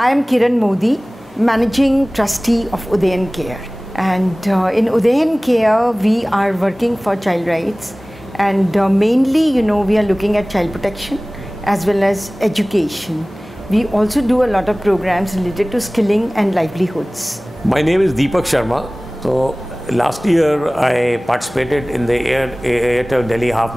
I am Kiran Modi, Managing Trustee of Udayan Care. And uh, in Udayan Care, we are working for child rights. And uh, mainly, you know, we are looking at child protection as well as education. We also do a lot of programs related to skilling and livelihoods. My name is Deepak Sharma. So last year I participated in the Airtel Delhi Half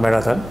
Marathon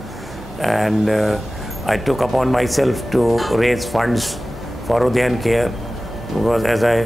and uh, I took upon myself to raise funds for Udayan Care because as I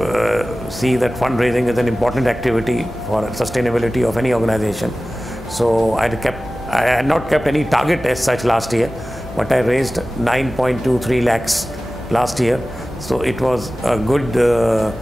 uh, see that fundraising is an important activity for sustainability of any organization. So I kept, I had not kept any target as such last year, but I raised 9.23 lakhs last year. So it was a good uh,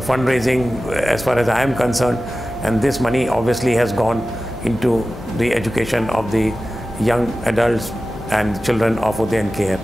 fundraising as far as I am concerned, and this money obviously has gone into the education of the young adults and children of Udayan Care.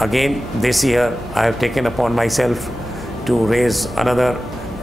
Again, this year I have taken upon myself to raise another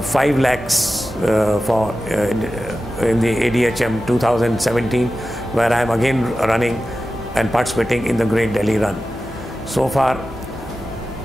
5 lakhs uh, for uh, in the ADHM 2017 where I am again running and participating in the Great Delhi Run. So far,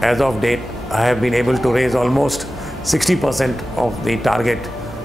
as of date, I have been able to raise almost 60% of the target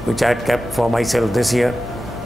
which I had kept for myself this year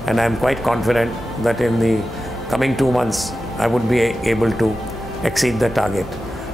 and I am quite confident that in the coming two months I would be able to exceed the target.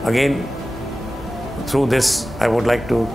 Again, through this, I would like to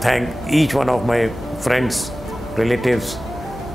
thank each one of my friends, relatives,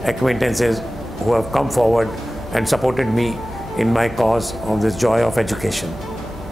acquaintances who have come forward and supported me in my cause of this joy of education.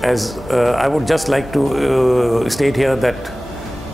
As uh, I would just like to uh, state here that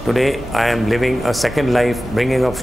today I am living a second life, bringing up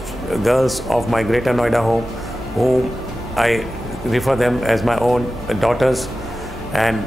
girls of my Greater Noida home, whom I refer them as my own daughters and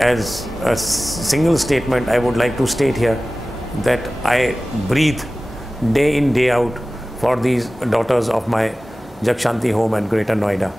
as a single statement I would like to state here that I breathe day in day out for these daughters of my Jagshanti home and Greater Noida.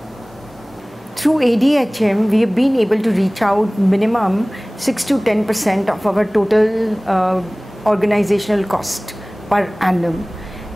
Through ADHM, we have been able to reach out minimum 6 to 10 percent of our total uh, organizational cost per annum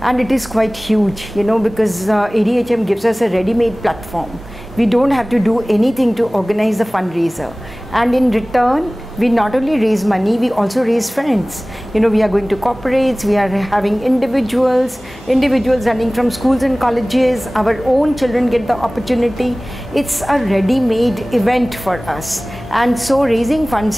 and it is quite huge you know because uh, ADHM gives us a ready-made platform we don't have to do anything to organize the fundraiser. And in return we not only raise money we also raise friends. You know we are going to corporates we are having individuals individuals running from schools and colleges. Our own children get the opportunity. It's a ready-made event for us. And so raising funds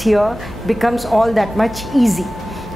here becomes all that much easy.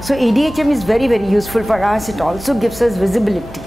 So ADHM is very, very useful for us. It also gives us visibility.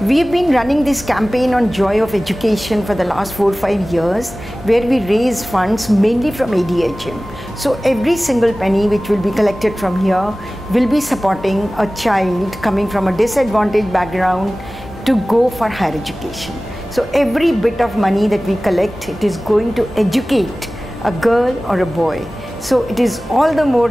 We've been running this campaign on joy of education for the last four or five years where we raise funds mainly from ADHM. So every single penny which will be collected from here will be supporting a child coming from a disadvantaged background to go for higher education. So every bit of money that we collect, it is going to educate a girl or a boy so it is all the more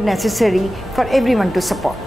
necessary for everyone to support.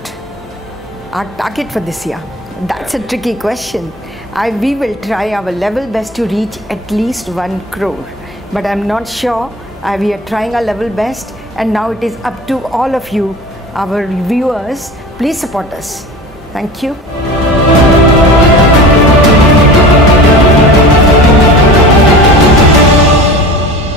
Our target for this year, that's a tricky question. I, we will try our level best to reach at least 1 crore. But I'm not sure. Uh, we are trying our level best and now it is up to all of you, our viewers. Please support us. Thank you.